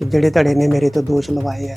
ਕਿ ਜਿਹੜੇ ਧੜੇ ਨੇ ਮੇਰੇ ਤੋਂ ਦੋਸ਼ ਲਵਾਏ ਆ,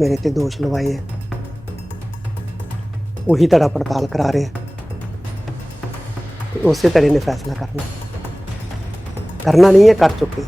ਮੇਰੇ ਤੇ ਦੋਸ਼ ਲਵਾਏ ਆ, ਉਹੀ ਧੜਾ ਪੜਤਾਲ ਕਰਾ ਰਿਹਾ ਤੇ ਉਸੇ ਧੜੇ ਨੇ ਫੈਸਲਾ ਕਰਨਾ। ਕਰਨਾ ਨਹੀਂ ਹੈ, ਕਰ ਚੁੱਕੇ।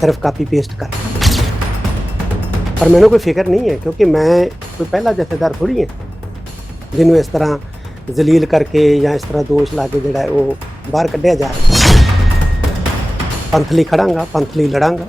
ਸਿਰਫ ਕਾਪੀ ਪੇਸਟ ਕਰ। ਪਰ ਮੈਨੂੰ ਕੋਈ ਫਿਕਰ ਨਹੀਂ ਹੈ, ਕਿਉਂਕਿ ਮੈਂ ਕੋਈ ਪਹਿਲਾ ਜਥੇਦਾਰ ਥੋੜੀ ਹਾਂ। ਜਿਹਨੂੰ ਇਸ ਤਰ੍ਹਾਂ ਜ਼ਲੀਲ ਕਰਕੇ ਜਾਂ ਇਸ ਤਰ੍ਹਾਂ ਦੋਸ਼ ਲਾ ਕੇ ਜਿਹੜਾ ਉਹ ਬਾਹਰ ਕੱਢਿਆ ਜਾ ਰਿਹਾ। ਪੰਥ ਲਈ ਖੜਾਂਗਾ ਪੰਥ ਲਈ ਲੜਾਂਗਾ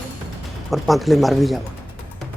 ਔਰ ਪੰਥ ਲਈ ਮਰ ਵੀ ਜਾਵਾਂ।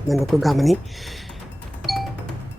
ਮੈਨੂੰ ਕੋਈ ਗਮ ਨਹੀਂ।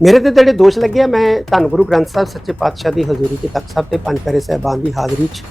ਮੇਰੇ ਤੇ ਜਿਹੜੇ ਦੋਸ਼ ਲੱਗੇ ਆ, ਮੈਂ ਧੰਨ ਗੁਰੂ ਗ੍ਰੰਥ ਸਾਹਿਬ, ਸੱਚੇ ਪਾਤਸ਼ਾਹ ਦੀ ਹਜ਼ੂਰੀ 'ਚ ਤਖਤ ਸਾਹਿਬ ਤੇ ਪੰਜ ਪਿਆਰੇ ਸਾਹਿਬਾਨ ਦੀ ਹਾਜ਼ਰੀ 'ਚ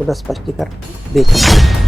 ਉਹਦਾ ਸਪਸ਼ਟੀਕਰਨ ਦੇ ਚੁੱਕਾ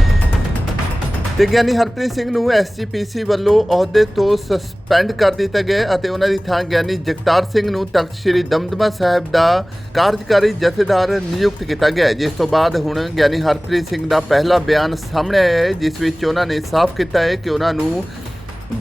ਤੇ ਗਿਆਨੀ ਹਰਪ੍ਰੀਤ ਸਿੰਘ ਨੂੰ ਐਸਜੀਪੀਸੀ ਵੱਲੋਂ ਅਹੁਦੇ ਤੋਂ ਸਸਪੈਂਡ ਕਰ ਦਿੱਤਾ ਗਿਆ ਅਤੇ ਉਹਨਾਂ ਦੀ ਥਾਂ ਗਿਆਨੀ ਜਗਤਾਰ ਸਿੰਘ ਨੂੰ ਤਖਤ ਸ੍ਰੀ ਦਮਦਮਾ ਸਾਹਿਬ ਦਾ ਕਾਰਜਕਾਰੀ ਜਥੇਦਾਰ ਨਿਯੁਕਤ ਕੀਤਾ ਗਿਆ ਜਿਸ ਤੋਂ ਬਾਅਦ ਹੁਣ ਗਿਆਨੀ ਹਰਪ੍ਰੀਤ ਸਿੰਘ ਦਾ ਪਹਿਲਾ ਬਿਆਨ ਸਾਹਮਣੇ ਆਇਆ ਹੈ, ਜਿਸ ਵਿੱਚ ਉਹਨਾਂ ਨੇ ਸਾਫ਼ ਕੀਤਾ ਹੈ ਕਿ ਉਹਨਾਂ ਨੂੰ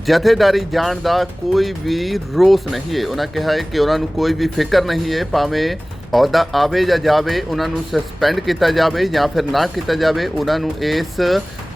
ਜਥੇਦਾਰੀ ਜਾਣ ਦਾ ਕੋਈ ਵੀ ਰੋਸ ਨਹੀਂ ਹੈ। ਉਹਨਾਂ ਕਿਹਾ ਹੈ ਕਿ ਉਹਨਾਂ ਨੂੰ ਕੋਈ ਵੀ ਫਿਕਰ ਨਹੀਂ ਹੈ, ਭਾਵੇਂ ਅਹੁਦਾ ਆਵੇ ਜਾਂ ਜਾਵੇ, ਉਹਨਾਂ ਨੂੰ ਸਸਪੈਂਡ ਕੀਤਾ ਜਾਵੇ ਜਾਂ ਫਿਰ ਨਾ ਕੀਤਾ ਜਾਵੇ, ਉਹਨਾਂ ਨੂੰ ਇਸ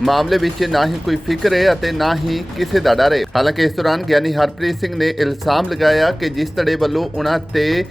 ਮਾਮਲੇ ਵਿੱਚ ਨਾ ਹੀ ਕੋਈ ਫਿਕਰ ਹੈ ਅਤੇ ਨਾ ਹੀ ਕਿਸੇ ਦਾ ਡਰ ਹੈ। ਹਾਲਾਂਕਿ ਇਸ ਦੌਰਾਨ ਗਿਆਨੀ ਹਰਪ੍ਰੀਤ ਸਿੰਘ ਨੇ ਇਲਜ਼ਾਮ ਲਗਾਇਆ ਕਿ ਜਿਸ ਧੜੇ ਵੱਲੋਂ ਉਹਨਾਂ ਤੇ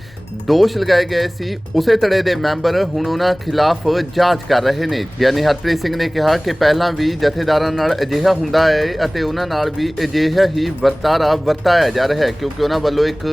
ਦੋਸ਼ ਲਗਾਏ ਗਏ ਸੀ, ਉਸੇ ਧੜੇ ਦੇ ਮੈਂਬਰ ਹੁਣ ਉਹਨਾਂ ਖਿਲਾਫ ਜਾਂਚ ਕਰ ਰਹੇ ਨੇ। ਗਿਆਨੀ ਹਰਪ੍ਰੀਤ ਸਿੰਘ ਨੇ ਕਿਹਾ ਕਿ ਪਹਿਲਾਂ ਵੀ ਜਥੇਦਾਰਾਂ ਨਾਲ ਅਜਿਹਾ ਹੁੰਦਾ ਹੈ ਅਤੇ ਉਹਨਾਂ ਨਾਲ ਵੀ ਅਜਿਹਾ ਹੀ ਵਰਤਾਰਾ ਵਰਤਾਇਆ ਜਾ ਰਿਹਾ ਹੈ, ਕਿਉਂਕਿ ਉਹਨਾਂ ਵੱਲੋਂ ਇੱਕ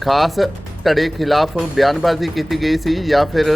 ਖਾਸ ਧੜੇ ਖਿਲਾਫ ਬਿਆਨਬਾਜ਼ੀ ਕੀਤੀ ਗਈ ਸੀ ਜਾਂ ਫਿਰ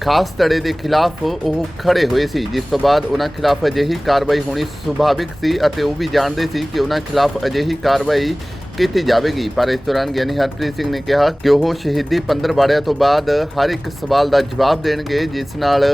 ਖਾਸ ਧੜੇ ਦੇ ਖਿਲਾਫ ਉਹ ਖੜੇ ਹੋਏ ਸੀ। ਜਿਸ ਤੋਂ ਬਾਅਦ ਉਹਨਾਂ ਖਿਲਾਫ ਅਜਿਹੀ ਕਾਰਵਾਈ ਹੋਣੀ ਸੁਭਾਵਿਕ ਸੀ ਅਤੇ ਉਹ ਵੀ ਜਾਣਦੇ ਸੀ ਕਿ ਉਹਨਾਂ ਖਿਲਾਫ ਅਜਿਹੀ ਕਾਰਵਾਈ ਕੀਤੀ ਜਾਵੇਗੀ। ਪਰ ਇਸ ਦੌਰਾਨ ਗਿਆਨੀ ਹਰਪ੍ਰੀਤ ਸਿੰਘ ਨੇ ਕਿਹਾ ਕਿ ਉਹ ਸ਼ਹੀਦੀ ਪੰਦਰਵਾੜਿਆਂ ਤੋਂ ਬਾਅਦ ਹਰ ਇੱਕ ਸਵਾਲ ਦਾ ਜਵਾਬ ਦੇਣਗੇ, ਜਿਸ ਨਾਲ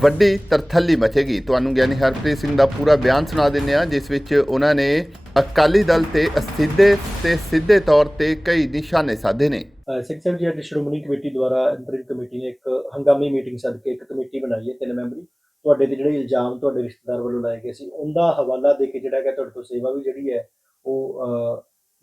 ਵੱਡੀ ਤਰਥੱਲੀ ਮਚੇਗੀ। ਤੁਹਾਨੂੰ ਗਿਆਨੀ ਹਰਪ੍ਰੀਤ ਸਿੰਘ ਦਾ ਪੂਰਾ ਬਿਆਨ ਸੁਣਾ ਦਿੰਦੇ ਹਾਂ, ਜਿਸ ਵਿੱਚ ਉਹਨਾਂ ਨੇ ਅਕਾਲੀ ਦਲ ਤੇ ਅਸਿੱਧੇ ਤੇ ਸਿੱਧੇ ਤੌਰ ਤੇ ਕਈ ਨਿਸ਼ਾਨੇ ਸਾਧੇ ਨੇ। ਸਿੱਖ ਸਾਹਿਬ ਜੀ ਅੱਜ ਸ਼੍ਰੋਮਣੀ ਕਮੇਟੀ ਦੁਆਰਾ ਇੰਟਰਿਮ ਕਮੇਟੀ ਨੇ ਇੱਕ ਹੰਗਾਮੀ ਮੀਟਿੰਗ ਸੱਦ ਕੇ ਇੱਕ ਕਮੇਟੀ ਬਣਾਈ ਹੈ ਤਿੰਨ ਮੈਂਬਰੀ। ਤੁਹਾਡੇ ਤੇ ਜਿਹੜੇ ਇਲਜ਼ਾਮ ਤੁਹਾਡੇ ਰਿਸ਼ਤੇਦਾਰ ਵੱਲੋਂ ਲਾਏ ਗਏ ਸੀ, ਉਹਦਾ ਹਵਾਲਾ ਦੇ ਕੇ ਜਿਹੜਾ ਹੈਗਾ ਤੁਹਾਡੇ ਤੋਂ ਸੇਵਾ ਵੀ ਜਿਹੜੀ ਹੈ, ਉਹ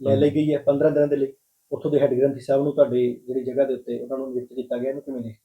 ਲੈ ਲਈ ਗਈ ਹੈ 15 ਦਿਨਾਂ ਦੇ ਲਈ। ਉੱਥੋਂ ਦੇ ਹੈੱਡ ਗ੍ਰੰਥੀ ਸਾਹਿਬ ਨੂੰ ਤੁਹਾਡੀ ਜਿਹੜੀ ਜਗ੍ਹਾ ਦੇ ਉੱਤੇ ਉਹਨਾਂ ਨੂੰ ਨਿਯੁਕਤ ਕੀਤਾ ਗਿਆ, ਇਹਨੂੰ ਕਿਵੇਂ ਦੇਖਦੇ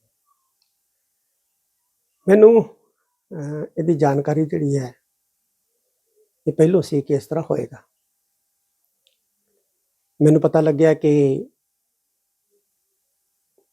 ਮੈਨੂੰ ਇਹਦੀ ਜਾਣਕਾਰੀ ਜਿਹੜੀ ਹੈ, ਇਹ ਪਹਿਲੋਂ ਸੀ ਕਿ ਇਸ ਤਰ੍ਹਾਂ ਹੋਏਗਾ। ਮੈਨੂੰ ਪਤਾ ਲੱਗਿਆ ਕਿ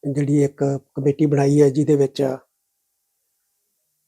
ਜਿਹੜੀ ਇੱਕ ਕਮੇਟੀ ਬਣਾਈ ਹੈ ਜਿਹਦੇ ਵਿੱਚ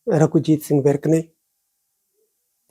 ਰਘੁਜੀਤ ਸਿੰਘ ਵਿਰਕ ਨੇ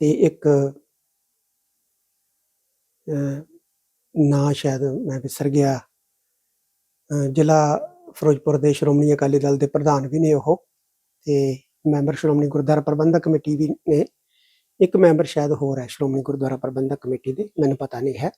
ਤੇ ਇੱਕ ਅਹ, ਨਾਂ ਸ਼ਾਇਦ ਮੈਂ ਵਿਸਰ ਗਿਆ। ਜ਼ਿਲ੍ਹਾ ਫਿਰੋਜ਼ਪੁਰ ਦੇ ਸ਼੍ਰੋਮਣੀ ਅਕਾਲੀ ਦਲ ਦੇ ਪ੍ਰਧਾਨ ਵੀ ਨੇ ਉਹ ਤੇ ਮੈਂਬਰ ਸ਼੍ਰੋਮਣੀ ਗੁਰਦੁਆਰਾ ਪ੍ਰਬੰਧਕ ਕਮੇਟੀ ਵੀ ਨੇ। ਇੱਕ ਮੈਂਬਰ ਸ਼ਾਇਦ ਹੋਰ ਹੈ ਸ਼੍ਰੋਮਣੀ ਗੁਰਦੁਆਰਾ ਪ੍ਰਬੰਧਕ ਕਮੇਟੀ ਦੇ ਮੈਨੂੰ ਪਤਾ ਨਹੀਂ ਹੈ।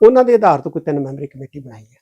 ਉਹਨਾਂ ਦੇ ਆਧਾਰ ਤੋਂ ਕੋਈ ਤਿੰਨ ਮੈਂਬਰੀ ਕਮੇਟੀ ਬਣਾਈ ਹੈ।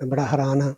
ਮੈਂ ਬੜਾ ਹੈਰਾਨ ਹਾਂ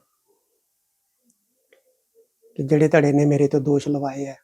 ਕਿ ਜਿਹੜੇ ਧੜੇ ਨੇ ਮੇਰੇ ਤੋਂ ਦੋਸ਼ ਲਵਾਏ ਆ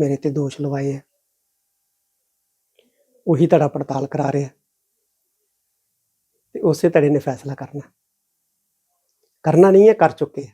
ਮੇਰੇ ਤੇ ਦੋਸ਼ ਲਵਾਏ ਆ ਉਹੀ ਧੜਾ ਪੜਤਾਲ ਕਰਾ ਰਿਹਾ। ਤੇ ਉਸੇ ਧੜੇ ਨੇ ਫੈਸਲਾ ਕਰਨਾ। ਕਰਨਾ ਨਹੀਂ ਹੈ ਕਰ ਚੁੱਕੇ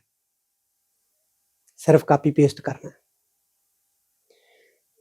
ਸਿਰਫ ਕਾਪੀ ਪੇਸਟ ਕਰਨਾ।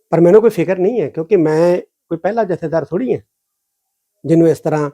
ਪਰ ਮੈਨੂੰ ਕੋਈ ਫਿਕਰ ਨਹੀਂ ਹੈ ਕਿਉਂਕਿ ਮੈਂ ਕੋਈ ਪਹਿਲਾ ਜਥੇਦਾਰ ਥੋੜੀ ਹਾਂ ਜਿਹਨੂੰ ਇਸ ਤਰ੍ਹਾਂ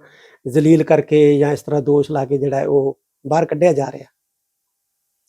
ਜ਼ਲੀਲ ਕਰਕੇ ਜਾਂ ਇਸ ਤਰ੍ਹਾਂ ਦੋਸ਼ ਲਾ ਕੇ ਜਿਹੜਾ ਉਹ ਬਾਹਰ ਕੱਢਿਆ ਜਾ ਰਿਹਾ।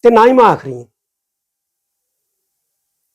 ਤੇ ਨਾ ਹੀ ਮੈਂ ਆਖਰੀ ਹਾਂ।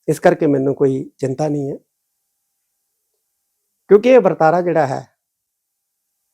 ਇਸ ਕਰਕੇ ਮੈਨੂੰ ਕੋਈ ਚਿੰਤਾ ਨਹੀਂ ਹੈ। ਕਿਉਂਕਿ ਇਹ ਵਰਤਾਰਾ ਜਿਹੜਾ ਹੈ,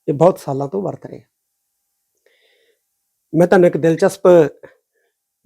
ਇਹ ਬਹੁਤ ਸਾਲਾਂ ਤੋਂ ਵਰਤ ਰਿਹਾ। ਮੈਂ ਤੁਹਾਨੂੰ ਇੱਕ ਦਿਲਚਸਪ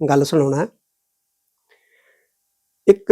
ਗੱਲ ਸੁਣਾਉਣਾ ਇੱਕ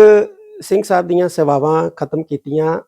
ਸਿੰਘ ਸਾਹਿਬ ਦੀਆਂ ਸੇਵਾਵਾਂ ਖਤਮ ਕੀਤੀਆਂ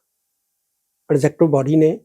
ਪ੍ਰੋਜੈਕਟਿਵ ਬਾਡੀ ਨੇ।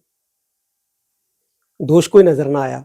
ਦੋਸ਼ ਕੋਈ ਨਜ਼ਰ ਨਾ ਆਇਆ।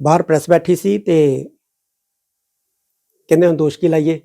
ਬਾਹਰ ਪ੍ਰੈਸ ਬੈਠੀ ਸੀ ਤੇ ਕਹਿੰਦੇ ਹੁਣ ਦੋਸ਼ ਕੀ ਲਾਈਏ?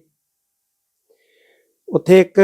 ਉੱਥੇ ਇੱਕ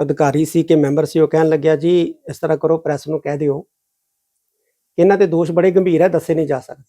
ਅਧਿਕਾਰੀ ਸੀ ਕਿ ਮੈਂਬਰ ਸੀ ਉਹ ਕਹਿਣ ਲੱਗਿਆ ਜੀ ਇਸ ਤਰ੍ਹਾਂ ਕਰੋ ਪ੍ਰੈਸ ਨੂੰ ਕਹਿ ਦਿਓ ਇਹਨਾਂ ਦੇ ਦੋਸ਼ ਬੜੇ ਗੰਭੀਰ ਹੈ ਦੱਸੇ ਨਹੀਂ ਜਾ ਸਕਦੇ।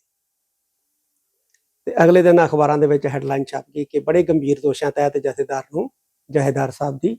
ਤੇ ਅਗਲੇ ਦਿਨ ਅਖਬਾਰਾਂ ਦੇ ਵਿੱਚ ਹੈਡਲਾਈਨ ਛਪ ਗਈ ਕਿ ਬੜੇ ਗੰਭੀਰ ਦੋਸ਼ਾਂ ਤਹਿਤ ਜਥੇਦਾਰ ਨੂੰ ਜਹੇਦਾਰ ਸਾਹਿਬ ਦੀ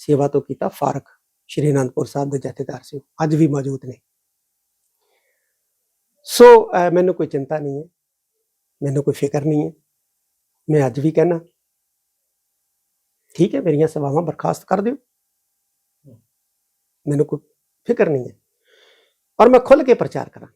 ਸੇਵਾ ਤੋਂ ਕੀਤਾ ਫਾਰਕ। ਸ਼੍ਰੀ ਅਨੰਦਪੁਰ ਸਾਹਿਬ ਦੇ ਜਥੇਦਾਰ ਸੀ ਉਹ, ਅੱਜ ਵੀ ਮੌਜੂਦ ਨੇ। ਸੋ ਮੈਨੂੰ ਕੋਈ ਚਿੰਤਾ ਨਹੀਂ ਹੈ। ਮੈਨੂੰ ਕੋਈ ਫਿਕਰ ਨਹੀਂ ਹੈ। ਮੈਂ ਅੱਜ ਵੀ ਕਹਿਣਾ। ਠੀਕ ਹੈ, ਮੇਰੀਆਂ ਸੇਵਾਵਾਂ ਬਰਖਾਸਤ ਕਰ ਦਿਓ। ਮੈਨੂੰ ਕੋਈ ਫਿਕਰ ਨਹੀਂ ਹੈ। ਔਰ ਮੈਂ ਖੁੱਲ ਕੇ ਪ੍ਰਚਾਰ ਕਰਾਂ।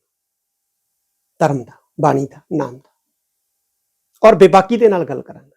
ਧਰਮ ਦਾ, ਬਾਣੀ ਦਾ, ਨਾਮ ਦਾ। ਔਰ ਬੇਬਾਕੀ ਦੇ ਨਾਲ ਗੱਲ ਕਰਾਂਗਾ।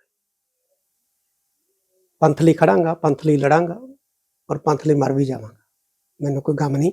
ਪੰਥ ਲਈ ਖੜਾਂਗਾ, ਪੰਥ ਲਈ ਲੜਾਂਗਾ ਔਰ ਪੰਥ ਲਈ ਮਰ ਵੀ ਜਾਵਾਂਗਾ। ਮੈਨੂੰ ਕੋਈ ਗਮ ਨਹੀਂ।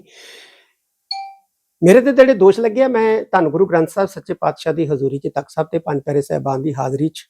ਮੇਰੇ ਤੇ ਜਿਹੜੇ ਦੋਸ਼ ਲੱਗੇ ਆ, ਮੈਂ ਧੰਨ ਗੁਰੂ ਗ੍ਰੰਥ ਸਾਹਿਬ, ਸੱਚੇ ਪਾਤਸ਼ਾਹ ਦੀ ਹਜ਼ੂਰੀ 'ਚ ਤਖਤ ਸਾਹਿਬ ਤੇ ਪੰਜ ਪਿਆਰੇ ਸਾਹਿਬਾਨ ਦੀ ਹਾਜ਼ਰੀ 'ਚ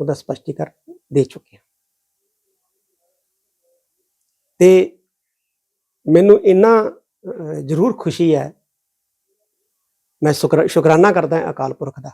ਉਹਦਾ ਸਪਸ਼ਟੀਕਰਨ ਦੇ ਚੁੱਕਿਆ ਹਾਂ। ਤੇ ਮੈਨੂੰ ਇੰਨਾ ਜ਼ਰੂਰ ਖੁਸ਼ੀ ਹੈ, ਮੈਂ ਸ਼ੁਕਰ, ਸ਼ੁਕਰਾਨਾ ਕਰਦਾ ਹਾਂ ਅਕਾਲ ਪੁਰਖ ਦਾ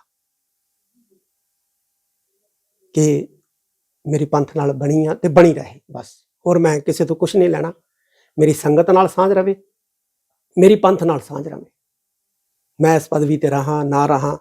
ਕਿ ਮੇਰੀ ਪੰਥ ਨਾਲ ਬਣੀ ਆ ਤੇ ਬਣੀ ਰਹੇ, ਬਸ। ਹੋਰ ਮੈਂ ਕਿਸੇ ਤੋਂ ਕੁਝ ਨਹੀਂ ਲੈਣਾ। ਮੇਰੀ ਸੰਗਤ ਨਾਲ ਸਾਂਝ ਰਵੇ। ਮੇਰੀ ਪੰਥ ਨਾਲ ਸਾਂਝ ਰਵੇ। ਮੈਂ ਇਸ ਪਦਵੀ ਤੇ ਰਹਾ, ਨਾ ਰਹਾ,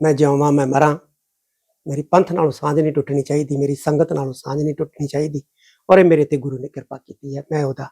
ਮੈਂ ਜਿਉਵਾਂ ਮੈਂ ਮਰਾਂ। ਮੇਰੀ ਪੰਥ ਨਾਲੋਂ ਸਾਂਝ ਨਹੀਂ ਟੁੱਟਣੀ ਚਾਹੀਦੀ, ਮੇਰੀ ਸੰਗਤ ਨਾਲੋਂ ਸਾਂਝ ਨਹੀਂ ਟੁੱਟਣੀ ਚਾਹੀਦੀ। ਔਰ ਇਹ ਮੇਰੇ ਤੇ ਗੁਰੂ ਨੇ ਕਿਰਪਾ ਕੀਤੀ ਹੈ। ਮੈਂ ਉਹਦਾ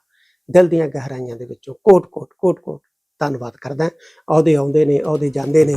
ਦਿਲ ਦੀਆਂ ਗਹਿਰਾਈਆਂ ਦੇ ਵਿੱਚੋਂ ਕੋਟ ਕੋਟ ਕੋਟ ਕੋਟ ਧੰਨਵਾਦ ਕਰਦਾ ਉਹਦੇ ਆਉਂਦੇ ਨੇ ਉਹਦੇ ਜਾਂਦੇ ਨੇ,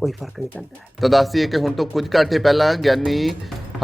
ਕੋਈ ਫ਼ਰਕ ਨਹੀਂ ਪੈਂਦਾ ਤਾਂ ਦੱਸੀਏ ਕਿ ਹੁਣ ਤੋਂ ਕੁਝ ਘੰਟੇ ਪਹਿਲਾਂ ਗਿਆਨੀ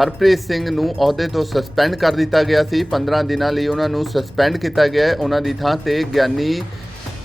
ਹਰਪ੍ਰੀਤ ਸਿੰਘ ਨੂੰ ਅਹੁਦੇ ਤੋਂ ਸਸਪੈਂਡ ਕਰ ਦਿੱਤਾ ਗਿਆ ਸੀ। 15 ਦਿਨਾਂ ਲਈ ਉਹਨਾਂ ਨੂੰ ਸਸਪੈਂਡ ਕੀਤਾ ਗਿਆ ਉਹਨਾਂ ਦੀ ਥਾਂ ਤੇ ਗਿਆਨੀ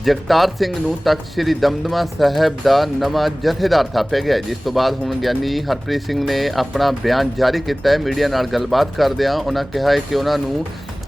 ਜਗਤਾਰ ਸਿੰਘ ਨੂੰ ਤਖਤ ਸ੍ਰੀ ਦਮਦਮਾ ਸਾਹਿਬ ਦਾ ਨਵਾਂ ਜਥੇਦਾਰ ਥਾਪਿਆ ਗਿਆ ਜਿਸ ਤੋਂ ਬਾਅਦ ਹੁਣ ਗਿਆਨੀ ਹਰਪ੍ਰੀਤ ਸਿੰਘ ਨੇ ਆਪਣਾ ਬਿਆਨ ਜਾਰੀ ਕੀਤਾ ਹੈ। ਮੀਡੀਆ ਨਾਲ ਗੱਲਬਾਤ ਕਰਦਿਆਂ ਉਹਨਾਂ ਕਿਹਾ ਹੈ ਕਿ ਉਹਨਾਂ ਨੂੰ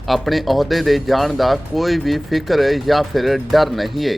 ਆਪਣੇ ਅਹੁਦੇ ਦੇ ਜਾਣ ਦਾ ਕੋਈ ਵੀ ਫਿਕਰ ਜਾਂ ਫਿਰ ਡਰ ਨਹੀਂ ਹੈ।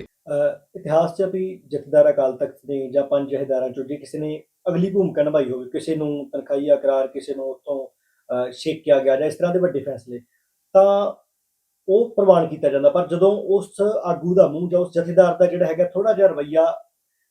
ਇਤਿਹਾਸ 'ਚ ਵੀ ਜਥੇਦਾਰ ਅਕਾਲ ਤਖਤ ਨੇ ਜਾਂ ਪੰਜ ਜਥੇਦਾਰਾਂ 'ਚੋਂ ਜੇ ਕਿਸੇ ਨੇ ਅਗਲੀ ਭੂਮਿਕਾ ਨਿਭਾਈ ਹੋਵੇ, ਕਿਸੇ ਨੂੰ ਤਨਖਾਹੀਆ ਕਰਾਰ ਕਿਸੇ ਨੂੰ ਉੱਥੋਂ ਛੇਕਿਆ ਗਿਆ ਜਾਂ ਇਸ ਤਰ੍ਹਾਂ ਦੇ ਵੱਡੇ ਫੈਸਲੇ, ਤਾਂ ਉਹ ਪ੍ਰਵਾਨ ਕੀਤਾ ਜਾਂਦਾ, ਪਰ ਜਦੋਂ ਉਸ ਆਗੂ ਦਾ ਮੂੰਹ ਜਾਂ ਉਸ ਜਥੇਦਾਰ ਦਾ ਜਿਹੜਾ ਹੈਗਾ ਥੋੜਾ ਜਿਹਾ ਰਵਈਆ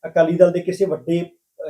ਅਕਾਲੀ ਦਲ ਦੇ ਕਿਸੇ ਵੱਡੇ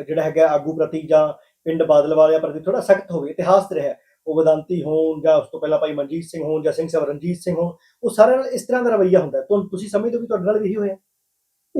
ਜਿਹੜਾ ਹੈਗਾ ਆਗੂ ਪ੍ਰਤੀ ਜਾਂ ਪਿੰਡ ਬਾਦਲ ਵਾਲਿਆਂ ਪ੍ਰਤੀ ਥੋੜਾ ਸਖਤ ਹੋਵੇ, ਇਤਿਹਾਸ ਰਿਹਾ, ਉਹ ਵਦੰਤੀ ਹੋਣ ਜਾਂ ਉਸ ਤੋਂ ਪਹਿਲਾਂ ਭਾਈ ਮਨਜੀਤ ਸਿੰਘ ਹੋਣ ਜਾਂ ਸਿੰਘ ਸਾਹਿਬ ਸਿੰਘ ਹੋਣ, ਉਹ ਸਾਰਿਆਂ ਨਾਲ ਇਸ ਤਰ੍ਹਾਂ ਦਾ ਰਵਈਆ ਹੁੰਦਾ। ਤੁਹਾਨੂੰ ਤੁਸੀਂ ਸਮਝਦੇ ਹੋ ਵੀ ਤੁਹਾਡੇ ਨਾਲ ਵੀ ਇਹੀ ਹੋਇਆ?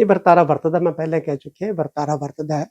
ਇਹ ਵਰਤਾਰਾ ਵਰਤਦਾ, ਮੈਂ ਪਹਿਲਾਂ ਕਹਿ ਚੁੱਕਿਆ ਵਰਤਾਰਾ ਵਰਤਦਾ ਹੈ।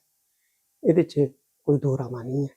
ਇਹਦੇ 'ਚ ਕੋਈ ਦੋ ਰਾਮਾ ਨਹੀਂ ਹੈ।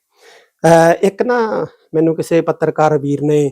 ਅਹ, ਇੱਕ ਨਾ ਮੈਨੂੰ ਕਿਸੇ ਪੱਤਰਕਾਰ ਵੀਰ ਨੇ,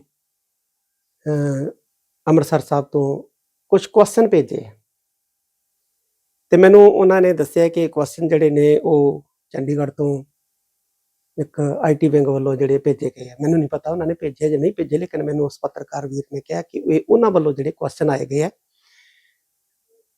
ਅਹ ਅੰਮ੍ਰਿਤਸਰ ਸਾਹਿਬ ਤੋਂ ਕੁਝ ਕੁਐਸਚਨ ਭੇਜੇ। ਤੇ ਮੈਨੂੰ ਉਹਨਾਂ ਨੇ ਦੱਸਿਆ ਕਿ ਕੁਐਸਚਨ ਜਿਹੜੇ ਨੇ ਉਹ ਚੰਡੀਗੜ੍ਹ ਤੋਂ ਇੱਕ ਆਈਟੀ ਵਿੰਗ ਵੱਲੋਂ ਜਿਹੜੇ ਭੇਜੇ ਗਏ ਆ। ਮੈਨੂੰ ਨਹੀਂ ਪਤਾ ਉਹਨਾਂ ਨੇ ਭੇਜੇ ਜਾਂ ਨਹੀਂ ਭੇਜੇ, ਲੇਕਿਨ ਮੈਨੂੰ ਉਸ ਪੱਤਰਕਾਰ ਵੀਰ ਨੇ ਕਿਹਾ ਕਿ ਇਹ ਉਹਨਾਂ ਵੱਲੋਂ ਜਿਹੜੇ ਕੁਐਸਚਨ ਆਏ ਗਏ ਆ,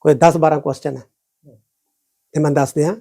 ਕੋਈ 10 12 ਕੁਐਸਚਨ ਹੈ ਤੇ ਮੈਂ ਦੱਸ ਦਿਆਂ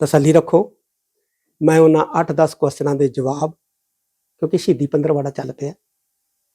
ਤਸੱਲੀ ਰੱਖੋ, ਮੈਂ ਉਹਨਾਂ 8-10 ਕੁਐਸਚਨਾਂ ਦੇ ਜਵਾਬ, ਕਿਉਂਕਿ ਸ਼ਹੀਦੀ ਪੰਦਰਵਾੜਾ ਚੱਲ ਪਿਆ,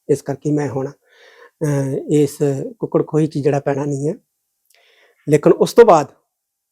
ਇਸ ਕਰਕੇ ਮੈਂ ਹੁਣ ਇਸ ਕੁੱਕੜ ਖੋਈ ਚ ਜਿਹੜਾ ਪੈਣਾ ਨਹੀਂ ਹੈ ਲੇਕਿਨ ਉਸ ਤੋਂ ਬਾਅਦ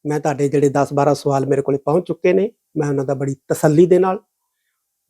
ਮੈਂ ਤੁਹਾਡੇ ਜਿਹੜੇ 10-12 ਸਵਾਲ ਮੇਰੇ ਕੋਲੇ ਪਹੁੰਚ ਚੁੱਕੇ ਨੇ, ਮੈਂ ਉਹਨਾਂ ਦਾ ਬੜੀ ਤਸੱਲੀ ਦੇ ਨਾਲ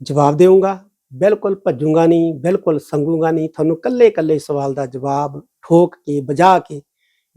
ਜਵਾਬ ਦੇਵਾਂਗਾ ਬਿਲਕੁਲ ਭੱਜੂਗਾ ਨਹੀਂ, ਬਿਲਕੁਲ ਸੰਗੂਗਾ ਨਹੀਂ, ਤੁਹਾਨੂੰ ਕੱਲੇ-ਕੱਲੇ ਸਵਾਲ ਦਾ ਜਵਾਬ ਠੋਕ ਕੇ ਬਜਾ ਕੇ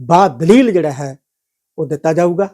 ਬਾ ਦਲੀਲ ਜਿਹੜਾ ਹੈ, ਉਹ ਦਿੱਤਾ ਜਾਊਗਾ,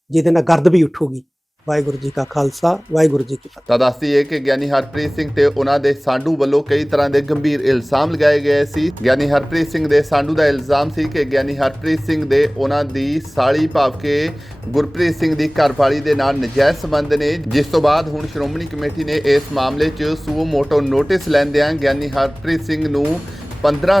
ਜਿਹਦੇ ਨਾਲ ਗਰਦ ਵੀ ਉੱਠੂਗੀ। ਵਾਹਿਗੁਰੂ ਜੀ ਕਾ ਖਾਲਸਾ, ਵਾਹਿਗੁਰੂ ਜੀ ਕੀ ਫਤਿਹ। ਤਾਂ ਦੱਸਦੀਏ ਕਿ ਗਿਆਨੀ ਹਰਪ੍ਰੀਤ ਸਿੰਘ ਤੇ ਉਹਨਾਂ ਦੇ ਸਾਂਢੂ ਵੱਲੋਂ ਕਈ ਤਰ੍ਹਾਂ ਦੇ ਗੰਭੀਰ ਇਲਜ਼ਾਮ ਲਗਾਏ ਗਏ ਸੀ। ਗਿਆਨੀ ਹਰਪ੍ਰੀਤ ਸਿੰਘ ਦੇ ਸਾਂਢੂ ਦਾ ਇਲਜ਼ਾਮ ਸੀ ਕਿ ਗਿਆਨੀ ਹਰਪ੍ਰੀਤ ਸਿੰਘ ਦੇ ਉਹਨਾਂ ਦੀ ਸਾਲੀ ਭਾਵ ਕੇ ਗੁਰਪ੍ਰੀਤ ਸਿੰਘ ਦੀ ਘਰਵਾਲੀ ਦੇ ਨਾਲ ਨਜਾਇਜ਼ ਸੰਬੰਧ ਨੇ। ਜਿਸ ਤੋਂ ਬਾਅਦ ਹੁਣ ਸ਼੍ਰੋਮਣੀ ਕਮੇਟੀ ਨੇ ਇਸ ਮਾਮਲੇ 'ਚ ਸੂਓ ਮੋਟੋ ਨੋਟਿਸ ਲੈਂਦਿਆਂ ਗਿਆਨੀ ਹਰਪ੍ਰੀਤ ਸਿੰਘ ਨੂੰ 15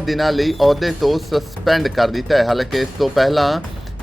ਦਿਨਾਂ ਲਈ ਅਹੁਦੇ ਤੋਂ ਸਸਪੈਂਡ ਕਰ ਦਿੱਤਾ ਹੈ। ਹਾਲਾਂਕਿ ਇਸ ਤੋਂ ਪਹਿਲਾਂ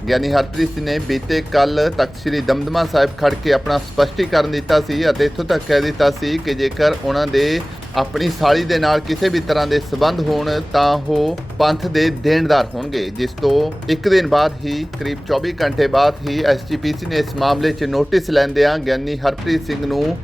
ਗਿਆਨੀ ਹਰਪ੍ਰੀਤ ਸਿੰਘ ਨੇ ਬੀਤੇ ਕੱਲ ਤਖਤ ਸ੍ਰੀ ਦਮਦਮਾ ਸਾਹਿਬ ਖੜ ਕੇ ਆਪਣਾ ਸਪਸ਼ਟੀਕਰਨ ਦਿੱਤਾ ਸੀ ਅਤੇ ਇੱਥੋਂ ਤੱਕ ਕਹਿ ਦਿੱਤਾ ਸੀ ਕਿ ਜੇਕਰ ਉਹਨਾਂ ਦੇ ਆਪਣੀ ਸਾਲੀ ਦੇ ਨਾਲ ਕਿਸੇ ਵੀ ਤਰ੍ਹਾਂ ਦੇ ਸਬੰਧ ਹੋਣ, ਤਾਂ ਉਹ ਪੰਥ ਦੇ ਦੇਣਦਾਰ ਹੋਣਗੇ, ਜਿਸ ਤੋਂ ਇੱਕ ਦਿਨ ਬਾਅਦ ਹੀ, ਕਰੀਬ 24 ਘੰਟੇ ਬਾਅਦ ਹੀ ਐਸਜੀਪੀਸੀ ਨੇ ਇਸ ਮਾਮਲੇ 'ਚ ਨੋਟਿਸ ਲੈਂਦਿਆਂ ਗਿਆਨੀ ਹਰਪ੍ਰੀਤ ਸਿੰਘ ਨੂੰ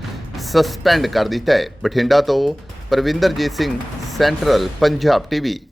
ਸਸਪੈਂਡ ਕਰ ਦਿੱਤਾ ਹੈ। ਬਠਿੰਡਾ ਤੋਂ ਪਰਵਿੰਦਰਜੀਤ ਸਿੰਘ, ਸੈਂਟਰਲ ਪੰਜਾਬ ਟੀਵੀ।